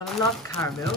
I love caramel.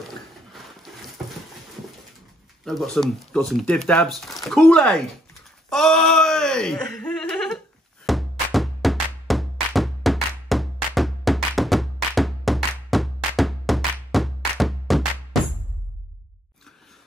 I've got some got some Dip Dabs. Kool-Aid! Oi!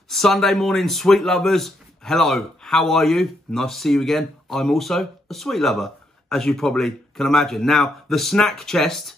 Sunday morning, sweet lovers. Hello, how are you? Nice to see you again. I'm also a sweet lover, as you probably can imagine. Now, the snack chest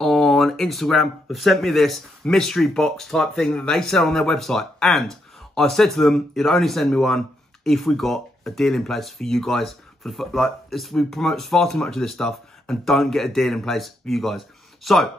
on Instagram have sent me this mystery box type thing that they sell on their website. And I said to them, you'd only send me one if we got a deal in place for you guys. For the, like, we promote far too much of this stuff and don't get a deal in place for you guys. So,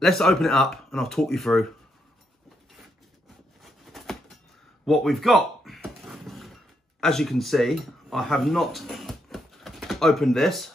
let's open it up and I'll talk you through what we've got. As you can see, I have not opened this.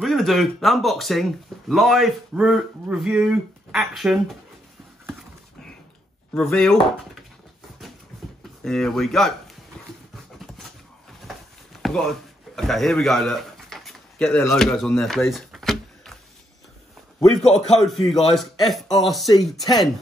We're going to do the unboxing, live re review, action, reveal. Here we go. I've got a, okay, here we go, look. Get their logos on there, please. We've got a code for you guys, FRC10.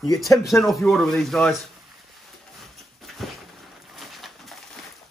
You get 10% off your order with these guys.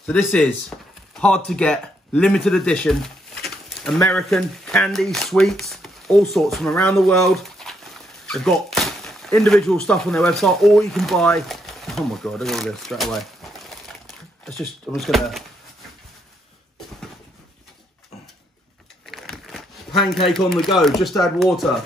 So this is hard to get, limited edition, American candy, sweets, all sorts from around the world. They've got individual stuff on their website, or you can buy, oh my God, at all this straight away. Let's just, I'm just gonna, pancake on the go, just add water.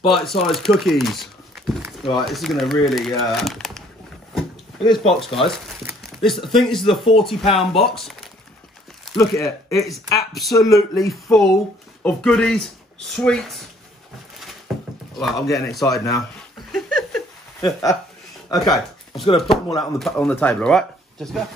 Bite-sized cookies. Right, this is gonna really, uh, look at this box, guys. This, I think this is a 40 pound box. Look at it, it's absolutely full of goodies, sweets. Well, I'm getting excited now. okay, I'm just gonna put them all out on the, on the table, all right? Jessica?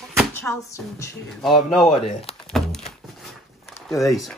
What's Charleston chew? I have no idea. Look at these.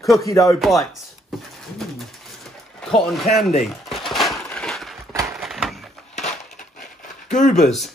Cookie dough bites. Mm. Cotton candy. Goobers.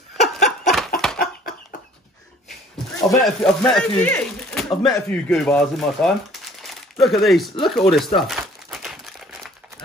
I've met a few, I've met a few, I've met a few goobars in my time. Look at these. Look at all this stuff.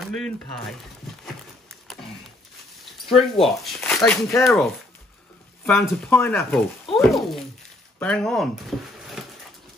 A moon pie. Drink watch. Taken care of. Fanta pineapple. Ooh. Bang on.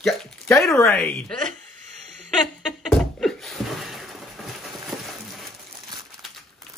Ga- Gatorade.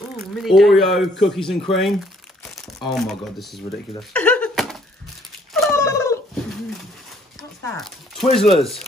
Ooh, mini Oreo donuts. cookies and cream. Oh my god, this is ridiculous. What's that? Twizzlers.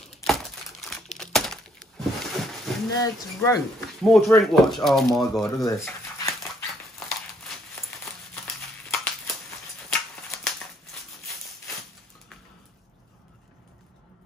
Nerds Rope. More drink watch. Oh my god, look at this.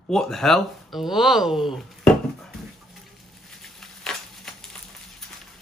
What the hell? Oh.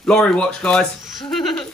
Lorry watch, guys.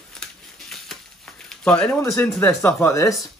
so anyone that's into their stuff like this,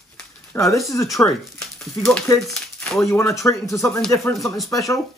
you know, this is a treat. If you've got kids or you want to treat them to something different, something special,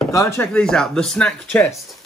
go and check these out. The snack chest.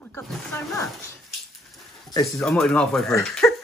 Oh my god, there's so much. This is, I'm not even halfway through.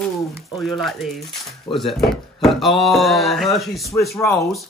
Oh, oh, you'll like these. What is it? Her- oh, uh, Hershey's Swiss rolls.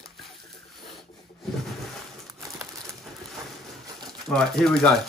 Right, here we go.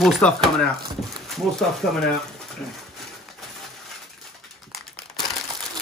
More stuff coming out. More stuff coming out. Oh,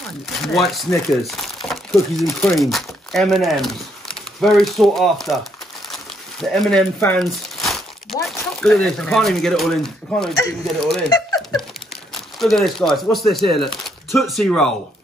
White Snickers, cookies and cream, M&M's. Very sought after. The M&M fans. White chocolate. Look at this. I can't even get it all in. I can't even get it all in. Look at this, guys. What's this here? Look. Tootsie Roll.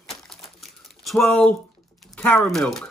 Twirl Caramilk.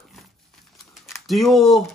Dior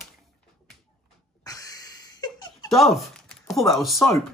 Dove. I thought that was soap.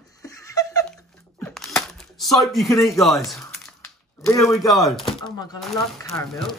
soap you can eat, guys. Here we go. Oh my god, I love caramel.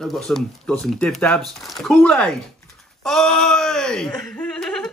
I've got some got some Dip Dabs. Kool-Aid. Oi!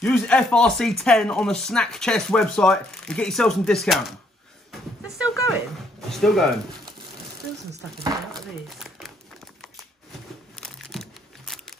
Use FRC10 on the Snack Chest website and get yourself some discount. They're still going. It's still going. There's Still some stuff in there. What are these?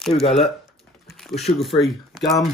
Here we go, look. Got sugar-free gum.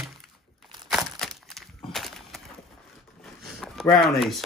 Brownies.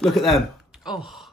Look at them. Oh,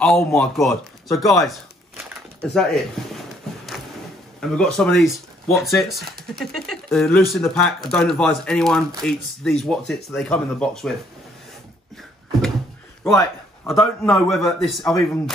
Oh my god. So guys, is that it? And we've got some of these Whatsits uh, loose in the pack. I don't advise anyone eats these Whatsits that they come in the box with. Right, I don't know whether this, I've even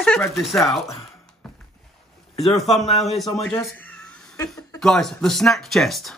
spread this out. Is there a thumbnail here somewhere, Jess? Guys, the snack chest.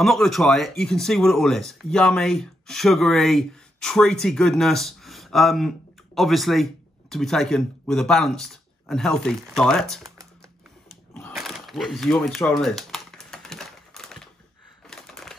I'm not going to try it. You can see what it all is. Yummy, sugary, treaty goodness. Um, obviously, to be taken with a balanced and healthy diet. What is, you want me to try on this?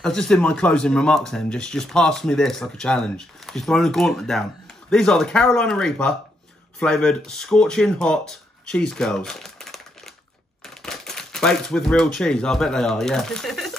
I was just in my closing remarks then, just, just pass me this like a challenge. Just throwing a gauntlet down. These are the Carolina Reaper flavoured scorching hot cheese curls. Baked with real cheese. I bet they are, yeah.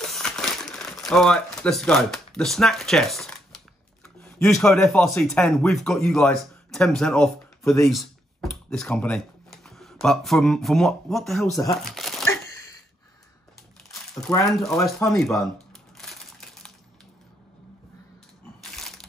All right, let's go. The snack chest. Use code FRC10. We've got you guys 10% off for these, this company. But from, from what, what the hell's that? A grand iced honey bun.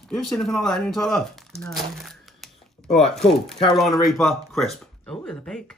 You ever seen anything like that in your entire life? No. All right, cool. Carolina Reaper, crisp. Oh, they're big.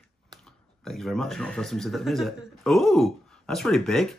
Thank you very much. Not the first time you said that, is it? Ooh, that's really big.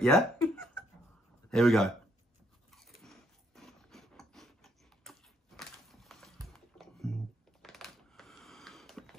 Yeah? Here we go.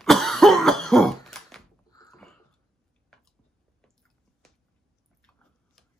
now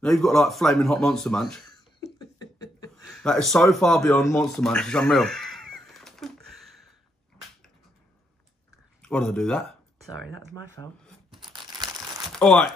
you've got like flaming hot monster munch. That is so far beyond monster munch. It's unreal. Why did I do that? Sorry, that was my fault. All right.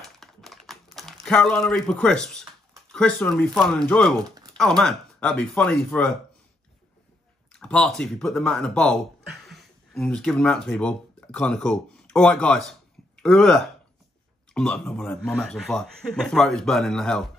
Carolina Reaper crisps. Going to be fun and enjoyable. Oh, man. That'd be funny for a, a party if you put them out in a bowl and just give them out to people. Kind of cool. All right, guys. Ugh. I'm not having one. My mouth's on fire. My throat is burning the hell.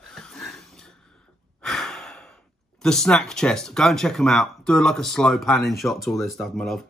The snack chest. Go and check them out. Do like a slow panning shot to all this stuff, my love.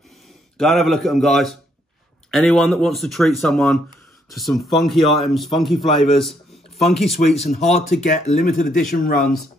Go and have a look at them, guys. Anyone that wants to treat someone to some funky items, funky flavours, funky sweets and hard to get limited edition runs,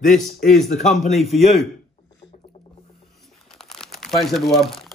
this is the company for you. Thanks everyone.